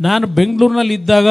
ನಾನು ಬೆಂಗಳೂರಿನಲ್ಲಿ ಇದ್ದಾಗ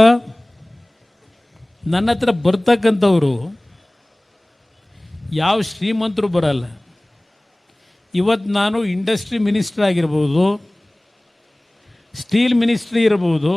ನನ್ನ ಹತ್ರ ಬರ್ತಕ್ಕಂಥವರು ಯಾವ ಶ್ರೀಮಂತರು ಬರಲ್ಲ. ಇವತ್ತು ನಾನು ಇಂಡಸ್ಟ್ರಿ ಮಿನಿಸ್ಟರ್ ಆಗಿರ್ಬೋದು, ಸ್ಟೀಲ್ ಮಿನಿಸ್ಟ್ರಿ ಇರ್ಬೋದು,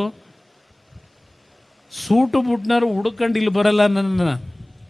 ಸೂಟು ಬುಟ್ನರು ಹುಡ್ಕೊಂಡು ಇಲ್ಲಿ ಬರಲ್ಲ ನನ್ನ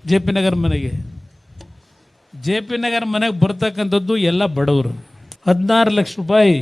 ಜೆ ಪಿ ನಗರ ಮನೆಗೆ. ಜೆ ಪಿ ನಗರ ಮನೆಗೆ ಬರ್ತಕ್ಕಂಥದ್ದು ಎಲ್ಲ ಬಡವರು. ಹದಿನಾರು ಲಕ್ಷ ರೂಪಾಯಿ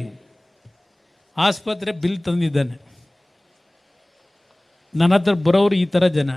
ಆಸ್ಪತ್ರೆ ಬಿಲ್ ತಂದಿದ್ದಾನೆ. ನನ್ನ ಹತ್ರ ಬರೋರು ಈ ಥರ ಜನ.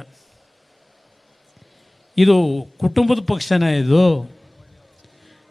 ಇದು ಕುಟುಂಬದ ಪಕ್ಷನ ಇದು.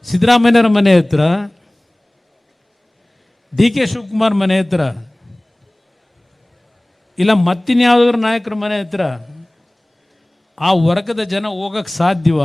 ಸಿದ್ದರಾಮಯ್ಯರ ಮನೆ ಹತ್ರ ಡಿ ಕೆ ಶಿವಕುಮಾರ್ ಮನೆ ಹತ್ರ, ಇಲ್ಲ ಮತ್ತಿನ್ಯಾವುದಾದ್ರು ನಾಯಕರ ಮನೆ ಹತ್ರ ಆ ವರ್ಗದ ಜನ ಹೋಗಕ್ಕೆ ಸಾಧ್ಯವ?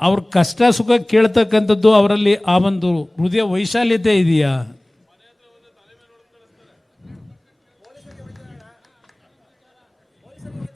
ಅವ್ರ ಕಷ್ಟ ಸುಖ ಕೇಳ್ತಕ್ಕಂಥದ್ದು ಅವರಲ್ಲಿ ಆ ಒಂದು ಹೃದಯ ವೈಶಾಲ್ಯತೆ ಇದೆಯಾ?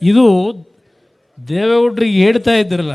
ಇದು ದೇವೇಗೌಡರಿಗೆ ಹೇಳ್ತಾ ಇದ್ರಲ್ಲ,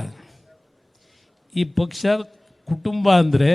ಈ ಪಕ್ಷ ಕುಟುಂಬ ಅಂದರೆ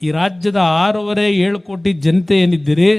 ಈ ರಾಜ್ಯದ ಆರೂವರೆ ಏಳು ಕೋಟಿ ಜನತೆ ಏನಿದ್ದೀರಿ,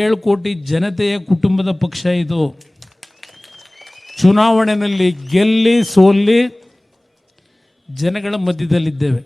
ಏಳು ಕೋಟಿ ಜನತೆಯ ಕುಟುಂಬದ ಪಕ್ಷ ಇದು. ಚುನಾವಣೆಯಲ್ಲಿ ಗೆಲ್ಲಿ ಸೋಲ್ಲಿ ಜನಗಳ ಮಧ್ಯದಲ್ಲಿದ್ದೇವೆ.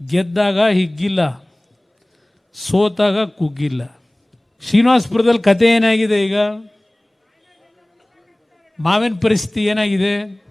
ಗೆದ್ದಾಗ ಹಿಗ್ಗಿಲ್ಲ, ಸೋತಾಗ ಕುಗ್ಗಿಲ್ಲ. ಶ್ರೀನಿವಾಸಪುರದಲ್ಲಿ ಕತೆ ಏನಾಗಿದೆ ಈಗ? ಮಾವಿನ ಪರಿಸ್ಥಿತಿ ಏನಾಗಿದೆ?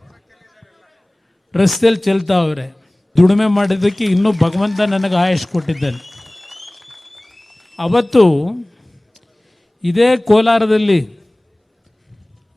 ರಸ್ತೆಯಲ್ಲಿ ಚೆಲ್ತಾವ್ರೆ. ದುಡಿಮೆ ಮಾಡಿದ್ದಕ್ಕೆ ಇನ್ನೂ ಭಗವಂತ ನನಗೆ ಆಯಸ್ ಕೊಟ್ಟಿದ್ದಾನೆ. ಅವತ್ತು ಇದೇ ಕೋಲಾರದಲ್ಲಿ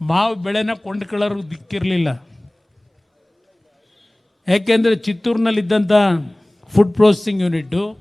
ಮಾವು ಬೆಳೆನ ಕೊಂಡ್ಕೊಳ್ಳೋರು ದಿಕ್ಕಿರಲಿಲ್ಲ. ಯಾಕೆಂದರೆ ಚಿತ್ತೂರಿನಲ್ಲಿದ್ದಂಥ ಫುಡ್ ಪ್ರೊಸೆಸಿಂಗ್ ಯೂನಿಟ್ಟು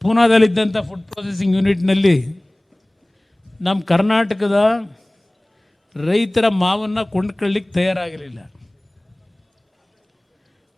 ಪೂನಾದಲ್ಲಿದ್ದಂಥ ಫುಡ್ ಪ್ರೊಸೆಸಿಂಗ್ ಯೂನಿಟ್ನಲ್ಲಿ ನಮ್ಮ ಕರ್ನಾಟಕದ ರೈತರ ಮಾವನ್ನು ಕೊಂಡ್ಕೊಳ್ಳಿಕ್ಕೆ ತಯಾರಾಗಲಿಲ್ಲ.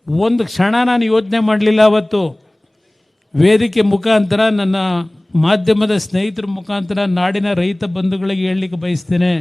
ಒಂದು ಕ್ಷಣ ನಾನು ಯೋಚನೆ ಮಾಡಲಿಲ್ಲ ಅವತ್ತು. ವೇದಿಕೆ ಮುಖಾಂತರ ನನ್ನ ಮಾಧ್ಯಮದ ಸ್ನೇಹಿತರ ಮುಖಾಂತರ ನಾಡಿನ ರೈತ ಬಂಧುಗಳಿಗೆ ಹೇಳಲಿಕ್ಕೆ ಬಯಸ್ತೇನೆ.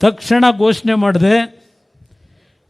ತಕ್ಷಣ ಘೋಷಣೆ ಮಾಡಿದೆ,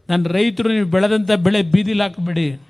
ನನ್ನ ರೈತರು ನೀವು ಬೆಳೆದಂಥ ಬೆಳೆ ಬೀದಿಲಿ ಹಾಕಬೇಡಿ.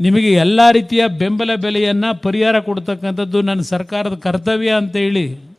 ನಿಮಗೆ ಎಲ್ಲ ರೀತಿಯ ಬೆಂಬಲ ಬೆಲೆಯನ್ನು ಪರಿಹಾರ ಕೊಡ್ತಕ್ಕಂಥದ್ದು ನನ್ನ ಸರ್ಕಾರದ ಕರ್ತವ್ಯ ಅಂತ ಹೇಳಿ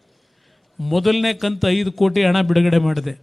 ಮೊದಲನೇ ಕಂತು ಐದು ಕೋಟಿ ಹಣ ಬಿಡುಗಡೆ ಮಾಡಿದೆ.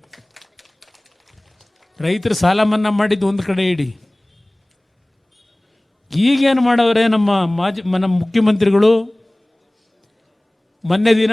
ರೈತರು ಸಾಲ ಮನ್ನಾ ಮಾಡಿದ್ದು ಒಂದು ಕಡೆ ಇಡಿ. ಈಗೇನು ಮಾಡವ್ರೆ ನಮ್ಮ ಮಾಜಿ ನಮ್ಮ ಮುಖ್ಯಮಂತ್ರಿಗಳು? ಮೊನ್ನೆ ದಿನ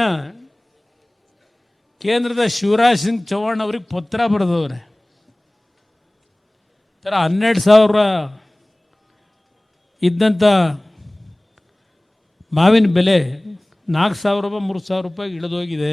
ಕೇಂದ್ರದ ಶಿವರಾಜ್ ಸಿಂಗ್ ಚೌಹಾಣ್ ಅವ್ರಿಗೆ ಪತ್ರ ಬರೆದವ್ರೆ. ಥರ ಹನ್ನೆರಡು ಸಾವಿರ ಇದ್ದಂಥ ಮಾವಿನ ಬೆಲೆ ನಾಲ್ಕು ಸಾವಿರ ರೂಪಾಯಿ, ಮೂರು ಸಾವಿರ ರೂಪಾಯಿ ಇಳಿದೋಗಿದೆ.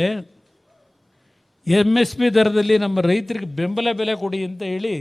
ಎಂ ಎಸ್ ಪಿ ದರದಲ್ಲಿ ನಮ್ಮ ರೈತರಿಗೆ ಬೆಂಬಲ ಬೆಲೆ ಕೊಡಿ ಅಂತ ಹೇಳಿ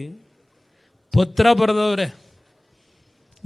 ಪತ್ರ ಬರೆದವ್ರೆ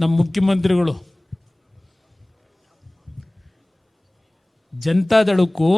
ನಮ್ಮ ಮುಖ್ಯಮಂತ್ರಿಗಳು. ಜನತಾದಳಕ್ಕೂ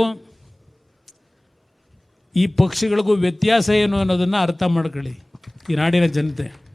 ಈ ಪಕ್ಷಗಳಿಗೂ ವ್ಯತ್ಯಾಸ ಏನು ಅನ್ನೋದನ್ನು ಅರ್ಥ ಮಾಡ್ಕೊಳ್ಳಿ ಈ ನಾಡಿನ ಜನತೆ.